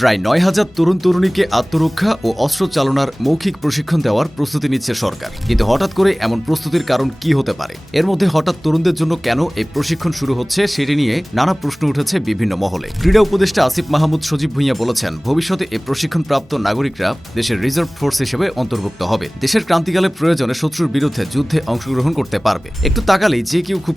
প্রায় নয় হাজার তরুণ তরুণীকে আত্মরক্ষা ও অস্ত্র চালনার মৌখিক প্রশিক্ষণ দেওয়ার প্রস্তুতি নিচ্ছে সরকার। কিন্তু হঠাৎ করে এমন প্রস্তুতির কারণ কি হতে পারে? এর মধ্যে হঠাৎ তরুণদের জন্য কেন এই প্রশিক্ষণ শুরু হচ্ছে সেটি নিয়ে নানা প্রশ্ন উঠেছে বিভিন্ন মহলে। ক্রীড়া উপদেষ্টা আসিফ মাহমুদ, সজীব ভুঁইয়া বলেছেন, ভবিষ্যতে এই প্রশিক্ষণপ্রাপ্ত নাগরিকরা দেশের রিজার্ভ ফোর্স হিসেবে অন্তর্ভুক্ত হবে। দেশের ক্রান্তিকালে প্রয়োজনে শত্রুর বিরুদ্ধে যুদ্ধে অংশগ্রহণ করতে পারবে। একটু তাকালেই যে কেউ খুব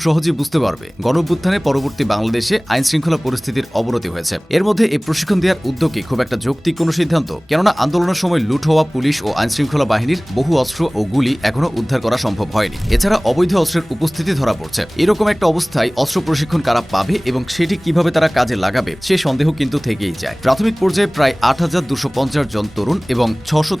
সহজেই বুঝতে পারবে। গণঅভ্যুত্থানে পরবর্তী বাংলাদেশে আইন শৃঙ্খলা পরিস্থিতির অবনতি হয়েছে। এর মধ্যে এই প্রশিক্ষণ দেওয়ার উদ্যোগই খুব একটা যৌক্তিক কোনো সিদ্ধান্ত? কেননা আন্দোলনের সময় লুট হওয়া পুলিশ ও আইন শৃঙ্খলা বাহিনীর বহু অস্ত্র ও গুলি এখনও উদ্ধার করা সম্ভব হয়নি। এছাড়া অবৈধ অস্ত্রের উপস্থিতি ধরা পড়ছে। এরকম একটা অবস্থায় অস্ত্র প্রশিক্ষণ কারা পাবে এবং সেটি কীভাবে তারা কাজে লাগাবে, সে সন্দেহ কিন্তু থেকেই যায়। প্রাথমিক পর্যায়ে প্রায় আট হাজার দুশো পঞ্চাশ জন তরুণ এবং ছশো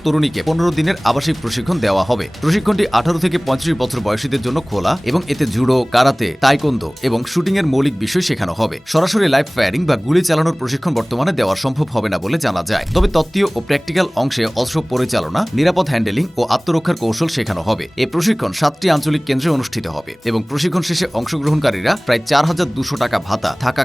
তরুণীকে পনেরো দিনের আবাসিক প্রশিক্ষণ দেওয়া হবে। প্রশিক্ষণটি আঠারো থেকে পঁয়ত্রিশ বছর বয়সীদের জন্য খোলা এবং এতে জুডো, কারাতে তাইকোন্দো এবং শুটিং এর মৌলিক বিষয় শেখানো হবে। সরাসরি লাইভ ফায়ারিং বা গুলি চালানোর প্রশিক্ষণ বর্তমানে দেওয়া সম্ভব হবে। না বলে জানা যায়। তবে তত্ত্বীয় ও প্র্যাকটিক্যাল অংশে অস্ত্র পরিচালনা, নিরাপদ হ্যান্ডেলিং ও আত্মরক্ষার কৌশল শেখানো হবে। এই প্রশিক্ষণ সাতটি আঞ্চলিক কেন্দ্রে অনুষ্ঠিত হবে এবং প্রশিক্ষণ শেষে অংশগ্রহণকারীরা প্রায় চার হাজার দুশো টাকা ভাতা, থাকা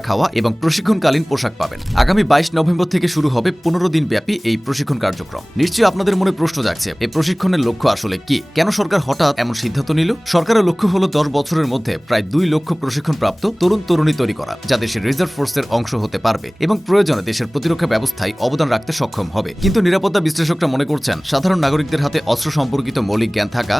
খাওয়া এবং প্রশিক্ষণকালীন পোশাক পাবেন। আগামী বাইশ নভেম্বর থেকে শুরু হবে পনেরো দিন ব্যাপী এই প্রশিক্ষণ কার্যক্রম। নিশ্চয়ই আপনাদের মনে প্রশ্ন জাগছে এই প্রশিক্ষণের লক্ষ্য আসলে কি? কেন সরকার হঠাৎ এমন সিদ্ধান্ত নিল? সরকারের লক্ষ্য হলো দশ বছরের মধ্যে প্রায় দুই লক্ষ প্রশিক্ষণপ্রাপ্ত তরুণ তরুণী তৈরি করা, যা দেশের রিজার্ভ ফোর্সের অংশ হতে পারবে এবং প্রয়োজনে দেশের প্রতিরক্ষা ব্যবস্থায় অবদান রাখতে সক্ষম হবে। কিন্তু নিরাপত্তা বিশ্লেষকরা মনে করছেন, সাধারণ নাগরিকদের হাতে অস্ত্র সম্পর্কিত মৌলিক জ্ঞান থাকা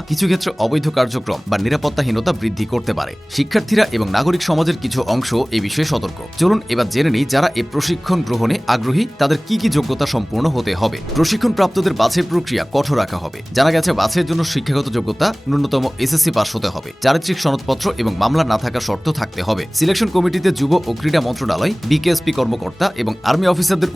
কিছু ক্ষেত্রে অবৈধ কার্যক্রম বা নিরাপত্তাহীনতা বৃদ্ধি করতে পারে। শিক্ষার্থীরা এবং নাগরিক সমাজের কিছু অংশ এই বিষয়ে সতর্ক। চলুন এবার জেনে নিই যারা এই প্রশিক্ষণ গ্রহণে আগ্রহী, তাদের কি কি যোগ্যতা সম্পূর্ণ হতে হবে। প্রশিক্ষণ প্রাপ্তদের বাছাই প্রক্রিয়া কঠোর রাখা হবে। জানা গেছে, বাছাইয়ের জন্য শিক্ষাগত যোগ্যতা ন্যূনতম এসএসসি পাস হতে হবে। চারিত্রিক সনদপত্র এবং মামলা না থাকার শর্ত থাকতে হবে। সিলেকশন কমিটিতে যুব ও ক্রীড়া মন্ত্রণালয়, বিকেএসপি কর্মকর্তা এবং আর্মি অফিসারদের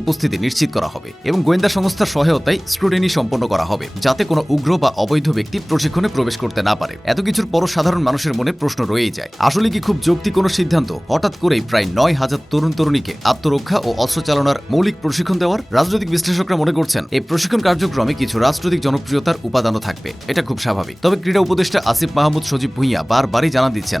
উপস্থিতি নিশ্চিত করা হবে এবং গোয়েন্দা সংস্থার সহায়তায় স্ক্রুটিনি সম্পন্ন করা হবে, যাতে কোনো উগ্র বা অবৈধ ব্যক্তি প্রশিক্ষণে প্রবেশ করতে না পারে। এত কিছুর পরও সাধারণ মানুষের মনে প্রশ্ন রয়েই যায়, আসলে কি খুব যৌক্তিক কোনো সিদ্ধান্ত? হঠাৎ করেই প্রায় নয় হাজার তরুণ তরুণীকে আত্মরক্ষা ও অস্ত্র চালনার মৌলিক প্রশিক্ষণ দেওয়ার রাজনৈতিক বিশ্লেষকরা মনে করছেন, এই প্রশিক্ষণ কার্যক্রমে কিছু রাজনৈতিক জনপ্রিয়তার উপাদানও থাকবে। এটা খুব স্বাভাবিক। তবে ক্রীড়া উপদেষ্টা আসিফ মাহমুদ সজীব ভুঁইয়া বারবারই জানা দিচ্ছেন,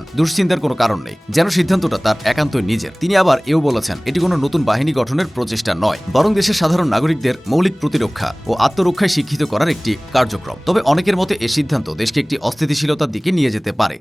দুশ্চিন্তার কোনো কারণ নেই। যেন সিদ্ধান্তটা তার একান্তই নিজের। তিনি আবার এও বলেছেন, এটি কোনো নতুন বাহিনী গঠনের প্রচেষ্টা নয়। বরং দেশের সাধারণ নাগরিকদের মৌলিক প্রতিরক্ষা ও আত্মরক্ষায় শিক্ষিত করার একটি কার্যক্রম। তবে অনেকের মতে এ সিদ্ধান্ত দেশকে একটি অস্থিতিশীলতার দিকে নিয়ে যেতে পারে।